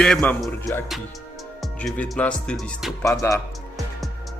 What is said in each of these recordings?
Siema mordziaki. 19 listopada,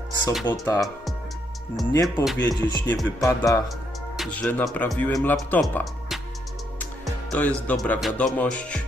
sobota. Nie powiedzieć nie wypada, że naprawiłem laptopa. To jest dobra wiadomość.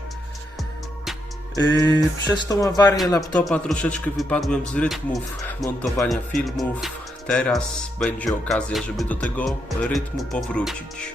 Yy, przez tą awarię laptopa troszeczkę wypadłem z rytmów montowania filmów. Teraz będzie okazja, żeby do tego rytmu powrócić.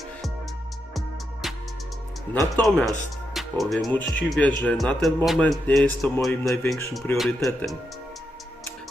Natomiast powiem uczciwie, że na ten moment nie jest to moim największym priorytetem.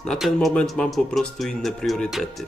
Na ten moment mam po prostu inne priorytety.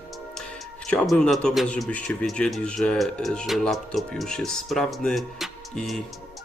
Chciałbym natomiast, żebyście wiedzieli, że, że laptop już jest sprawny i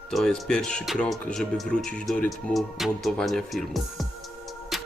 to jest pierwszy krok, żeby wrócić do rytmu montowania filmów.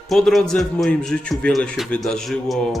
Po drodze w moim życiu wiele się wydarzyło.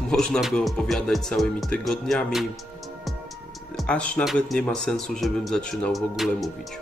Można by opowiadać całymi tygodniami, aż nawet nie ma sensu, żebym zaczynał w ogóle mówić.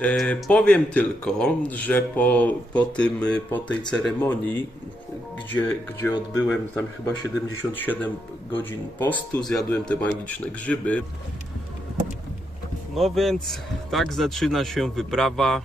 E, powiem tylko, że po, po, tym, po tej ceremonii, gdzie, gdzie odbyłem tam chyba 77 godzin postu, zjadłem te magiczne grzyby. No więc tak zaczyna się wyprawa,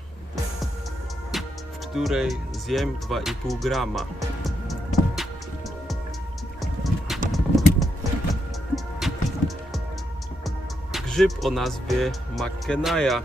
w której zjem 2,5 grama. Grzyb o nazwie McKenaya.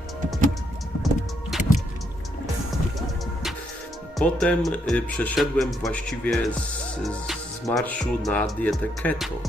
Potem y, przeszedłem właściwie z, z marszu na dietę keto.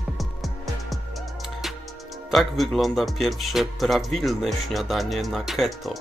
Tak wygląda pierwsze prawilne śniadanie na keto.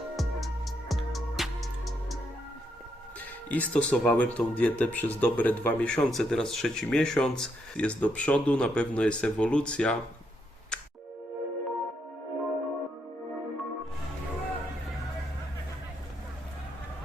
I stosowałem tą dietę przez dobre dwa miesiące. Teraz trzeci miesiąc jest do przodu, na pewno jest ewolucja.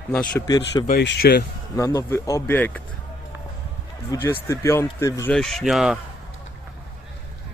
Nasze pierwsze wejście na nowy obiekt. 25 września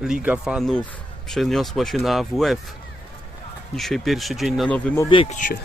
Liga Fanów przeniosła się na AWF. Dzisiaj pierwszy dzień na nowym obiekcie.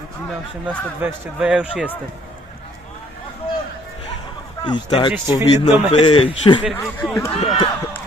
Godzina 18.22, ja już jestem. I tak 40 minut powinno być.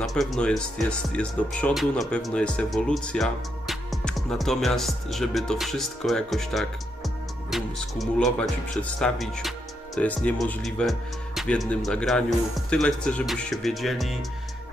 Na pewno jest, jest, jest do przodu, na pewno jest ewolucja. Natomiast, żeby to wszystko jakoś tak um, skumulować i przedstawić, to jest niemożliwe w jednym nagraniu. Tyle chcę, żebyście wiedzieli.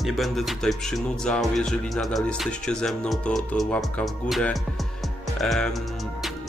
Nie będę tutaj przynudzał. Jeżeli nadal jesteście ze mną, to, to łapka w górę. Em,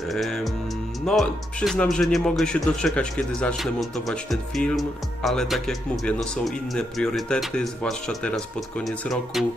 em, no, przyznam, że nie mogę się doczekać, kiedy zacznę montować ten film, ale tak jak mówię, no są inne priorytety, zwłaszcza teraz pod koniec roku.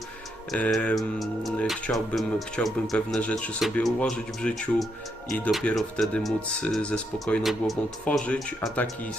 Chciałbym, chciałbym pewne rzeczy sobie ułożyć w życiu i dopiero wtedy móc y, ze spokojną głową tworzyć, a taki,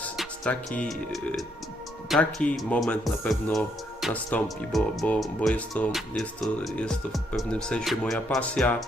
taki, y, taki moment na pewno nastąpi, bo, bo, bo jest, to, jest, to, jest to w pewnym sensie moja pasja,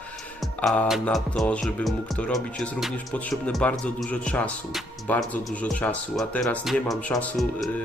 a na to, żebym mógł to robić, jest również potrzebne bardzo dużo czasu. Bardzo dużo czasu, a teraz nie mam czasu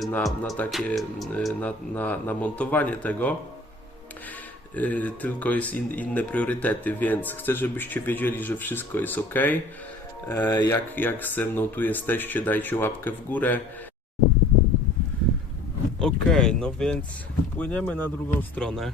y, na, na takie, y, na, na, na montowanie tego. Y, Tylko jest in, inne priorytety, więc chcę, żebyście wiedzieli, że wszystko jest ok. E, Jak, jak ze mną tu jesteście, dajcie łapkę w górę. Ok, no więc płyniemy na drugą stronę.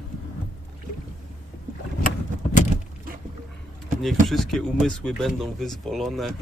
Niech wszystkie umysły będą wyzwolone.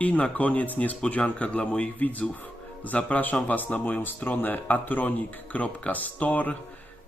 I na koniec niespodzianka dla moich widzów. Zapraszam Was na moją stronę atronic.store,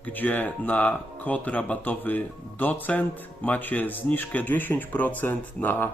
gdzie na kod rabatowy docent macie zniżkę 10% na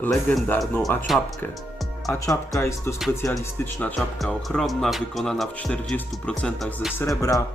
legendarną aczapkę. Aczapka jest to specjalistyczna czapka ochronna, wykonana w 40% ze srebra.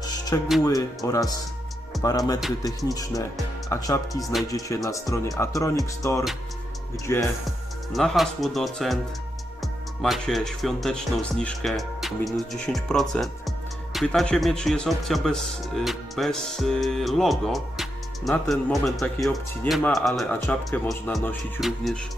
Szczegóły oraz parametry techniczne aczapki znajdziecie na stronie Atronic Store, gdzie na hasło docent macie świąteczną zniżkę minus 10%. Pytacie mnie, czy jest opcja bez, y, bez y, logo. Na ten moment takiej opcji nie ma, ale a czapkę można nosić również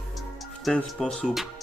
w ten sposób,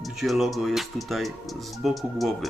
gdzie logo jest tutaj z boku głowy.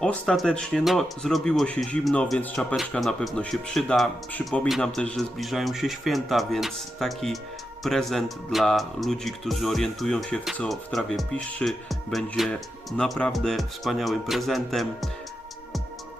Ostatecznie, no, zrobiło się zimno, więc czapeczka na pewno się przyda. Przypominam też, że zbliżają się święta, więc taki prezent dla ludzi, którzy orientują się w co w trawie piszczy. Będzie naprawdę wspaniałym prezentem.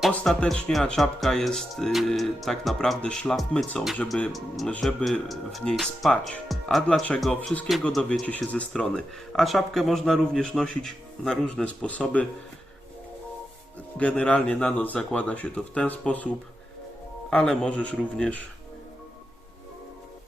Ostatecznie a czapka jest y, tak naprawdę szlafmycą, żeby, żeby w niej spać. A dlaczego? Wszystkiego dowiecie się ze strony. A czapkę można również nosić na różne sposoby. Generalnie na noc zakłada się to w ten sposób, ale możesz również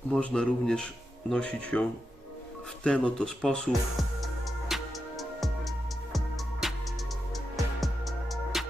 można również nosić ją w ten oto sposób.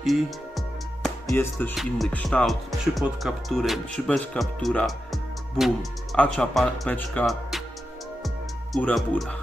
I jest też inny kształt, czy pod kapturem, czy bez kaptura. Bum, a czapeczka ura bura.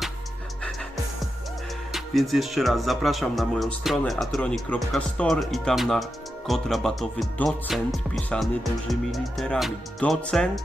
Więc jeszcze raz zapraszam na moją stronę atronic.store i tam na kod rabatowy docent pisany dużymi literami. Docent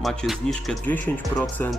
macie zniżkę 10%.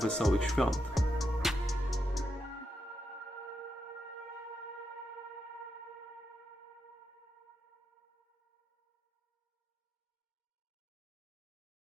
Wesołych świąt.